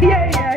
yeah, yeah.